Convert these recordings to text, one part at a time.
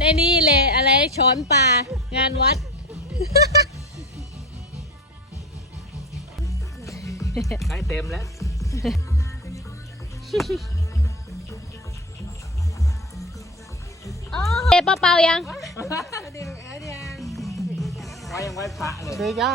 ได้นี่เลยอะไรช้อนปลางานวัด ใกล้เต็มแล้ว เอ๊ะเปล่าๆยัง ไว้ยังไว้พระเลยเด็กจ้า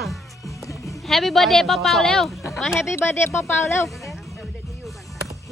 แฮปปี้เบิร์ดเดย์เปล่าๆเร็ว มาแฮปปี้เบิร์ดเดย์เปล่าๆเร็ว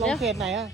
ลงเขตไหนอะ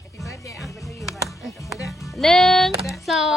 หนึ่งสอ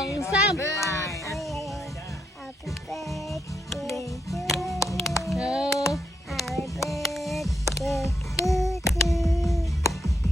งสาม Happy birthday to you. เออ Happy birthday to you.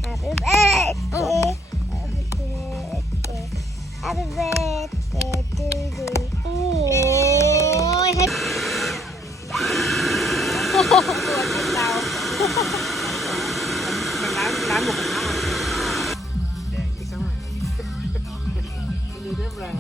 Happy birthday. Happy birthday. Happy birthday to เรียบแรง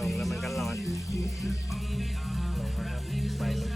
ลงแล้วมันก็ร้อน ลงแล้วครับไฟลุก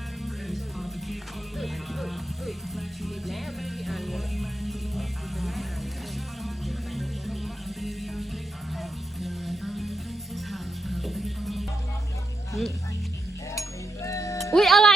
อุ้ยอะไร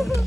อะ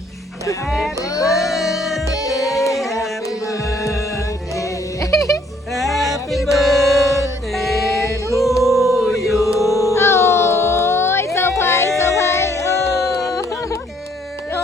Happy birthday to you โอ้ยเซอร์ไพรส์เซอร์ไพรส์โอ้โอ้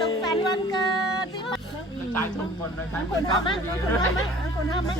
ตกแต่งวันเกิดพี่มันตายทุกคนเลยครับคนทำไม่ดีคนทำไหมคนทำไหม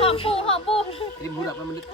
หอมปูหอมปู ริมหูดับมันลึก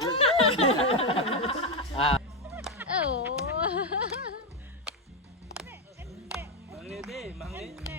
ง